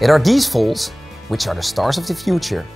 It are these foals which are the stars of the future.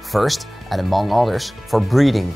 First, and among others, for breeding,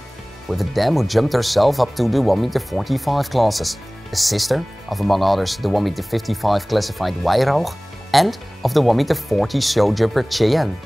with a dam who jumped herself up to the 1 meter 45 classes, a sister of among others the 1 meter 55 classified Weihrauch and of the 1 meter 40 show jumper Cheyenne.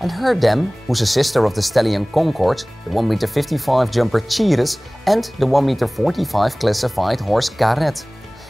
And her dam, who's a sister of the stallion Concord, the 1 meter 55 jumper Chires and the 1 meter 45 classified horse Garnet.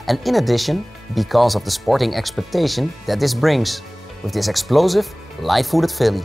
And in addition, because of the sporting expectation that this brings, with this explosive, light-footed filly.